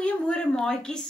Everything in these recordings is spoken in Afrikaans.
Goeiemôre maatjies.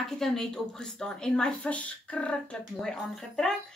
Ek het nou net opgestaan en my verskriklik mooi aangetrek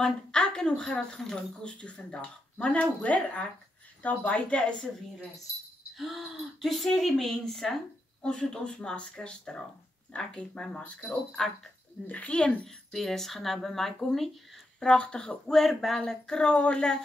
want ek en Gerard gaan winkels toe vandag. Maar nou hoor ek daar buite is 'n virus. Toe sê die mense ons moet ons maskers dra. Ek het my masker op. Ek geen virus gaan nou by my kom nie. Pragtige oorbelle, krale,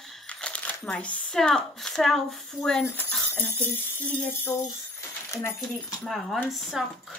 my selfoon en ek het die sleutels en ek het die, my handsak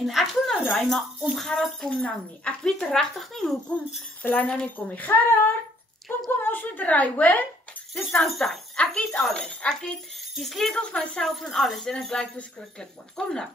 en ek wil nou ry maar om Gerard kom nou nie. Ek weet regtig nie hoekom wil hy nou nie kom nie. Gerard, kom kom ons moet ry, hoor? Dis nou tyd. Ek het alles. Ek het die sleutels myself en alles en ek lyk verskriklik mooi. Kom nou.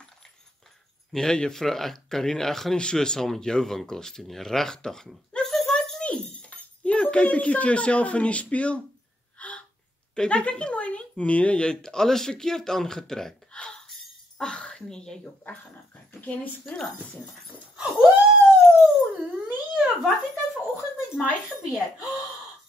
Nee, juffrou, ek Karin, ek gaan nie so saam met jou winkels toe nie, regtig nie. Nou vir wat nie? Ja, kyk bietjie vir jouself in die spieël. Kyk. Kyk ek nie mooi nie? Nee, jy het alles verkeerd aangetrek. Ag nee, jy jop, ek gaan nou kyk. Ek kan nie speel aan sien. Ooh, nee, wat het nou vanoggend met my gebeur?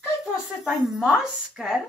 Kyk, waar sit my masker?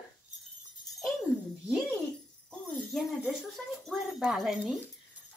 En hierdie, o, oh, jene, dis mos nou nie oorbelle nie.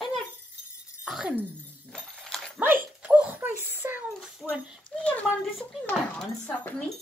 En ek ag nee. My oog, my selfoon. Nee man, dis ook nie my handsak nie.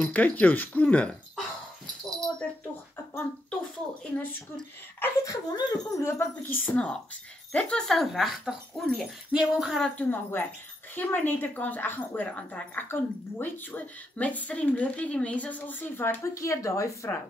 En kyk jou skoene. Ag, vader tog 'n pantoffel en 'n skoen. Ek het gewonder hoekom loop ek bietjie snaaks. Dit was nou regtig o oh nee. Nee, oom gaan dit toe maar hoor. Geen my net 'n kans ek gaan oor aantrek. Ek kan nooit so midstream loop nie. Die mense sal sê wat bekeer daai vrou.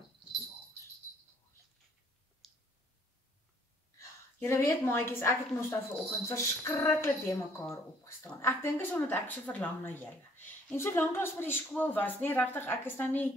Julle weet maatjies, ek het mos nou vanoggend verskriklik te mekaar opgestaan. Ek dink is omdat ek so verlang na julle. En so lank as by die skool was, nee regtig, ek is nou nie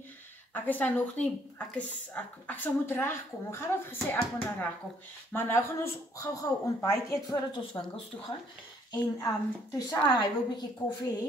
Ek is nou nog nie ek is ek ek sal moet regkom. Hoe gaan dit gesê ek moet nou regkom? Maar nou gaan ons gou-gou ontbyt eet voordat ons winkels toe gaan. En ehm um, toe sê hy hy wil 'n bietjie koffie hê.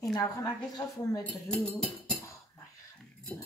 En nou gaan ek net gou vir hom met roe. Ag my genade.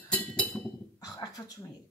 Ag ek vat sommer hier.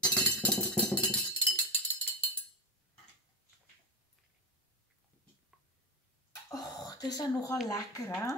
Ag, dis nou nogal lekker, hè?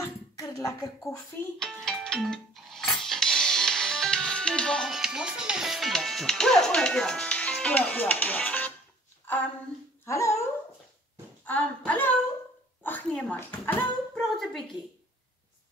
Lekker, lekker koffie. En Ehm, hallo? Ehm, hallo? Ag nee man. Hallo, praat 'n bietjie.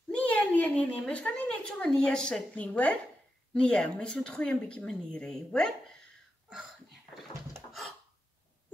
Nee, nee, nee, nee, mens kan nie net so manier sit nie, hoor? Nee, mens moet goeie 'n bietjie maniere hê, hoor? Ag nee.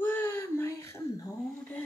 O, my genade.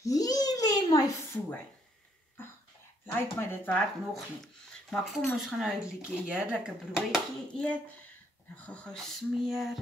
Hier lê my foon. Ag, lyk my dit werk nog nie. Maar kom ons gaan nou 'n bietjie heerlike broodjie eet. Nou gou-gou smeer.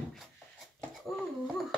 Ooh.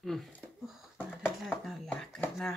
Mm. Oeg, nou dit lyk nou lekker, né?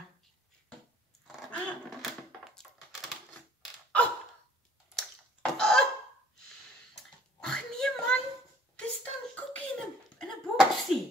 Ah. Oh. Oh. Ag nee man, dis dan koekie in 'n in 'n boksie.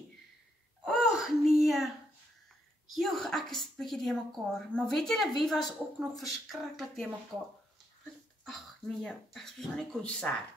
Ag nee. Joeg, ek is bietjie die mekaar, maar weet julle wie was ook nog verskriklik die mekaar? Nee, ek is nou nie konsert.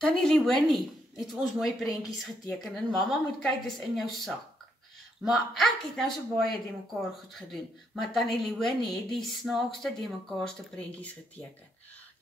Tannie Leonie het vir ons mooi prentjies geteken en mamma moet kyk dis in jou sak. Maar ek het nou so baie die mekaar goed gedoen, maar Tannie Leonie het die snaakste die mekaarste prentjies geteken.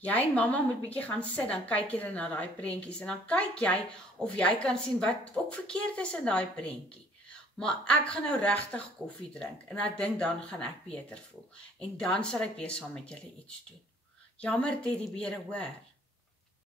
Jy mamma moet bietjie gaan sit dan kyk jy na daai prentjies en dan kyk jy of jy kan sien wat ook verkeerd is in daai prentjie. Maar ek gaan nou regtig koffie drink en ek dink dan gaan ek beter voel en dan sal ek weer saam met julle iets doen. Jammer Teddy beere hoor.